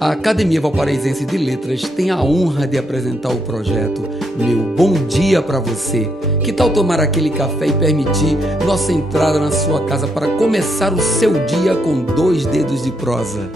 A Academia Valparaísense de Letras tem a honra de apresentar o projeto Meu Bom Dia para Você. Que tal tomar aquele café e permitir nossa entrada na sua casa para começar o seu dia com dois dedos de prosa?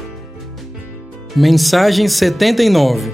Mensagem 79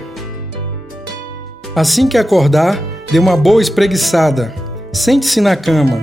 Assim que acordar, dê uma boa espreguiçada. Sente-se na cama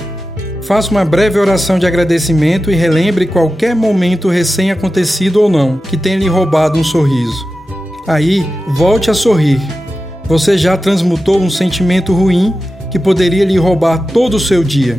Faça uma breve oração de agradecimento e relembre qualquer momento recém-acontecido ou não que tenha lhe roubado um sorriso. Aí, volte a sorrir. Você já transmutou um sentimento ruim que poderia lhe roubar todo o seu dia.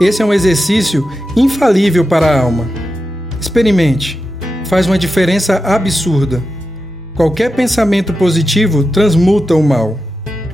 Esse é um exercício infalível para a alma. Experimente. Faz uma diferença absurda. Qualquer pensamento positivo transmuta o mal.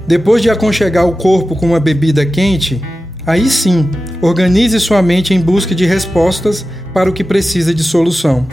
Depois de aconchegar o corpo com uma bebida quente, Aí sim, organize sua mente em busca de respostas para o que precisa de solução.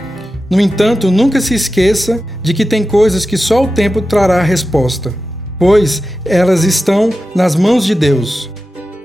No entanto, nunca se esqueça de que tem coisas que só o tempo trará a resposta, pois elas estão nas mãos de Deus.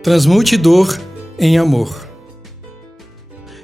Transmute dor em amor.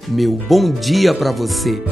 Meu bom dia para você.